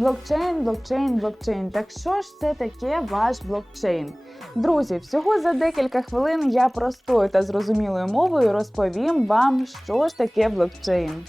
Блокчейн, блокчейн, блокчейн. Так що ж це таке ваш блокчейн? Друзі, всього за декілька хвилин я простою та зрозумілою мовою розповім вам, що ж таке блокчейн.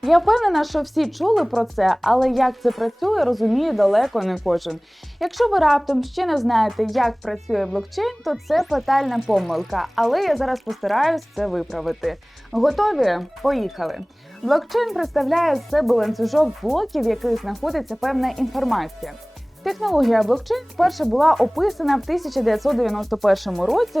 Я впевнена, що всі чули про це, але як це працює, розуміє далеко не кожен. Якщо ви раптом ще не знаєте, як працює блокчейн, то це фатальна помилка, але я зараз постараюсь це виправити. Готові? Поїхали! Блокчейн представляє себе ланцюжок блоків, в яких знаходиться певна інформація. Технологія блокчейн вперше була описана в 1991 році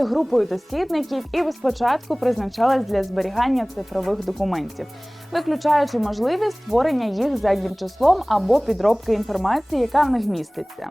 групою дослідників і спочатку призначалась для зберігання цифрових документів, виключаючи можливість створення їх заднім числом або підробки інформації, яка в них міститься.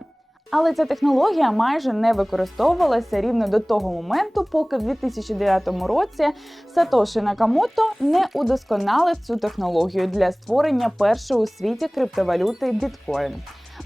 Але ця технологія майже не використовувалася рівно до того моменту, поки в 2009 році Сатоші Накамото не удосконалив цю технологію для створення першої у світі криптовалюти біткоін.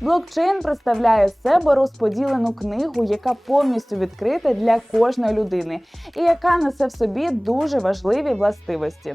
Блокчейн представляє себе розподілену книгу, яка повністю відкрита для кожної людини, і яка несе в собі дуже важливі властивості.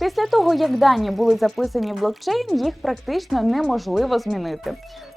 Після того, як дані були записані в блокчейн, їх практично неможливо змінити.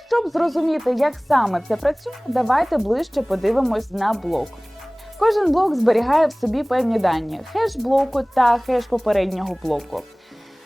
Щоб зрозуміти, як саме це працює, давайте ближче подивимось на блок. Кожен блок зберігає в собі певні дані: хеш блоку та хеш попереднього блоку.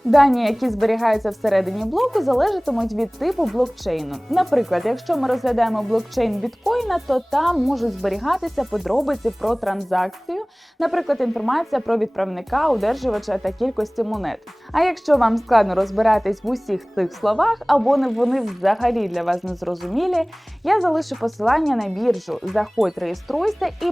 Дані, які зберігаються всередині блоку, залежатимуть від типу блокчейну. Наприклад, якщо ми розглядаємо блокчейн біткоїна, то там можуть зберігатися подробиці про транзакцію, наприклад, інформація про відправника, удержувача та кількості монет. А якщо вам складно розбиратись в усіх цих словах, або не вони взагалі для вас не зрозумілі, я залишу посилання на біржу. Заходь, реєструйся і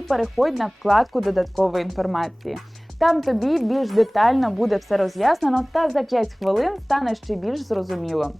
переходь на вкладку додаткової інформації. Там тобі більш детально буде все роз'яснено, та за 5 хвилин стане ще більш зрозуміло.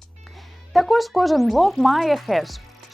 Також кожен блок має хеш.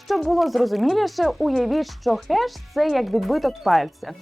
Щоб було зрозуміліше, уявіть, що хеш це як відбиток пальця.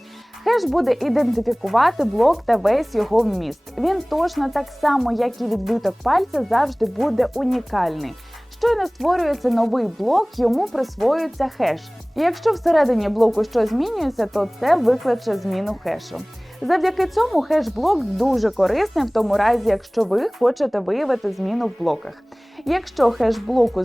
Хеш буде ідентифікувати блок та весь його вміст. Він точно так само, як і відбиток пальця, завжди буде унікальний. Щойно створюється новий блок, йому присвоюється хеш. І якщо всередині блоку щось змінюється, то це викличе зміну хешу. Завдяки цьому хеш-блок дуже корисний в тому разі, якщо ви хочете виявити зміну в блоках. Якщо хеш блоку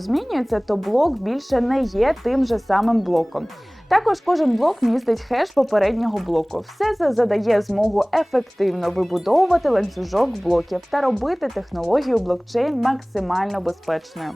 змінюється, то блок більше не є тим же самим блоком. Також кожен блок містить хеш попереднього блоку. Все це задає змогу ефективно вибудовувати ланцюжок блоків та робити технологію блокчейн максимально безпечною.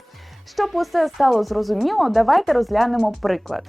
Щоб усе стало зрозуміло, давайте розглянемо приклад.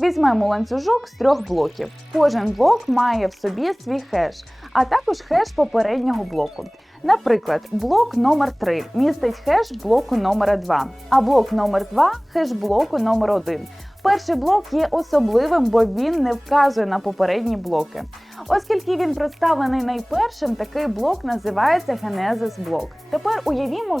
Візьмемо ланцюжок з трьох блоків. Кожен блок має в собі свій хеш, а також хеш попереднього блоку. Наприклад, блок номер 3 містить хеш блоку номер 2, а блок номер 2 хеш блоку номер 1. Перший блок є особливим, бо він не вказує на попередні блоки. Оскільки він представлений найпершим, такий блок називається Genesis блок. Тепер уявімо,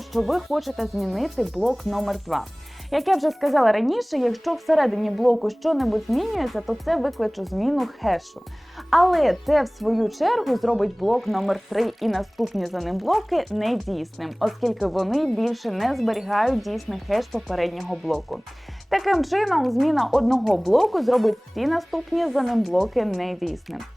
що ви хочете змінити блок номер 2. Як я вже сказала раніше, якщо всередині блоку щонебудь змінюється, то це викличе зміну хешу. Але це в свою чергу зробить блок номер 3 і наступні за ним блоки недійсним, оскільки вони більше не зберігають дійсний хеш попереднього блоку. Таким чином, зміна одного блоку зробить всі наступні за ним блоки недійсним.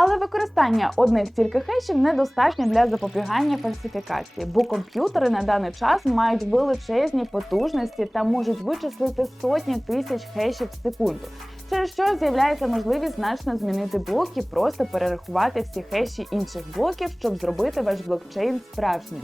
Але використання одних тільки хешів недостатньо для запобігання фальсифікації, бо комп'ютери на даний час мають величезні потужності та можуть вичислити сотні тисяч хешів в секунду. Через що з'являється можливість значно змінити блок і просто перерахувати всі хеші інших блоків, щоб зробити ваш блокчейн справжнім.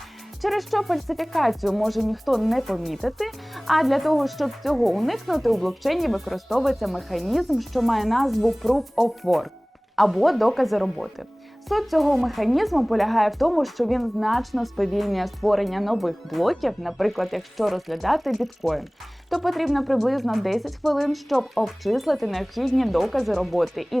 Через що фальсифікацію може ніхто не помітити. А для того, щоб цього уникнути, у блокчейні використовується механізм, що має назву Proof of Work або докази роботи. Суть цього механізму полягає в тому, що він значно сповільнює створення нових блоків, наприклад, якщо розглядати біткоін, то потрібно приблизно 10 хвилин, щоб обчислити необхідні докази роботи і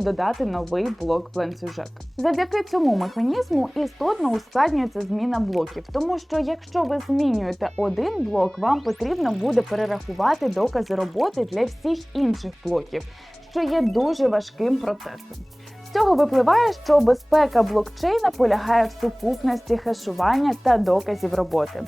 додати новий блок в ланцюжок. Завдяки цьому механізму істотно ускладнюється зміна блоків, тому що якщо ви змінюєте один блок, вам потрібно буде перерахувати докази роботи для всіх інших блоків, що є дуже важким процесом. Цього випливає, що безпека блокчейна полягає в сукупності хешування та доказів роботи.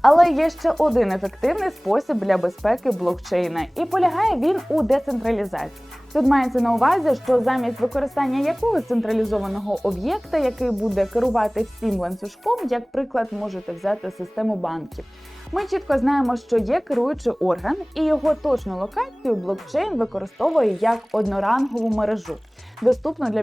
Але є ще один ефективний спосіб для безпеки блокчейна, і полягає він у децентралізації. Тут мається на увазі, що замість використання якогось централізованого об'єкта, який буде керувати всім ланцюжком, як приклад, можете взяти систему банків. Ми чітко знаємо, що є керуючий орган, і його точну локацію блокчейн використовує як однорангову мережу, доступну для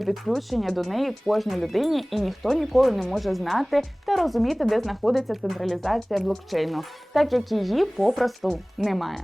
підключення до неї кожній людині, і ніхто ніколи не може знати та розуміти, де знаходиться централізація блокчейну, так як її попросту немає.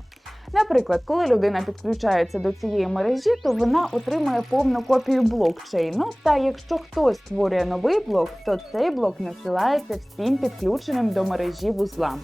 Наприклад, коли людина підключається до цієї мережі, то вона отримує повну копію блокчейну. Та якщо хтось створює новий блок, то цей блок насилається всім підключеним до мережі вузлам.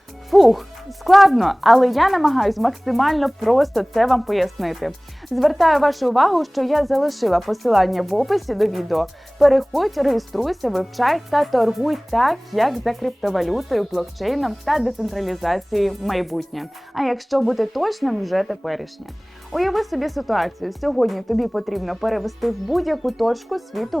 Фух, складно, але я намагаюсь максимально просто це вам пояснити. Звертаю вашу увагу, що я залишила посилання в описі до відео. Переходь, реєструйся, вивчай та торгуй так, як за криптовалютою, блокчейном та децентралізацією майбутнє. А якщо бути точним, вже теперішнє. Уяви собі ситуацію. Сьогодні тобі потрібно перевести в будь-яку точку світу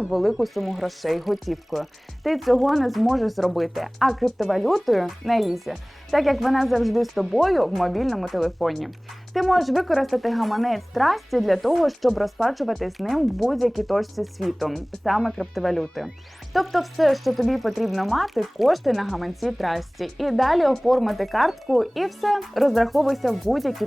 велику суму грошей готівкою. Ти цього не зможеш зробити, а криптовалютою на ізі, так як вона завжди з тобою в мобільному телефоні. Ти можеш використати гаманець трасті для того, щоб розплачуватись ним в будь-якій точці світу, саме криптовалюти. Тобто, все, що тобі потрібно мати, кошти на гаманці трасті, і далі оформити картку, і все розраховуйся в будь-якій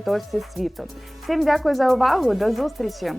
точці світу. Всім дякую за увагу, до зустрічі!